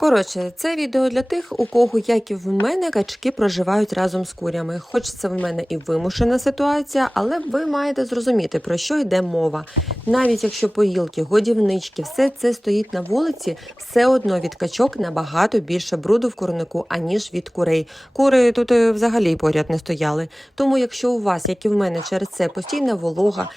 Коротше, це відео для тих, у кого, як і в мене, качки проживають разом з курями. Хоч це в мене і вимушена ситуація, але ви маєте зрозуміти, про що йде мова. Навіть якщо поїлки, годівнички, все це стоїть на вулиці, все одно від качок набагато більше бруду в курнику, аніж від курей. Кури тут е, взагалі поряд не стояли. Тому, якщо у вас, як і в мене, через це постійна волога,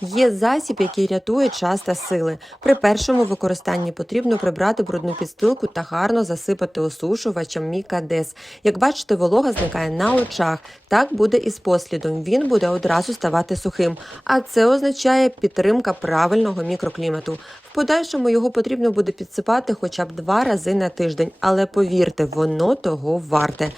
є засіб, який рятує час та сили. При першому використанні потрібно прибрати брудну підстилку та гарно засипати осушувачем Мікадес. Як бачите, волога зникає на очах. Так буде і з послідом. Він буде одразу ставати сухим. А це означає підтримка правильного мікроклімату. В подальшому його потрібно буде підсипати хоча б два рази на тиждень, але повірте, воно того варте.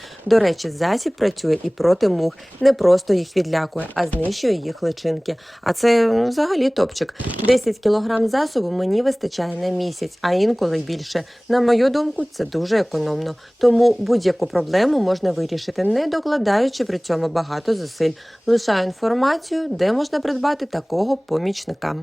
До речі, засіб працює і проти мух, не просто їх відлякує, а знищує їх личинки. А це взагалі топчик. 10 кілограм засобу мені вистачає на місяць, а інколи більше. На мою думку, це дуже економно. Тому будь-яку проблему можна вирішити, не докладаючи при цьому багато зусиль. Лишаю інформацію, де можна придбати такого помічника.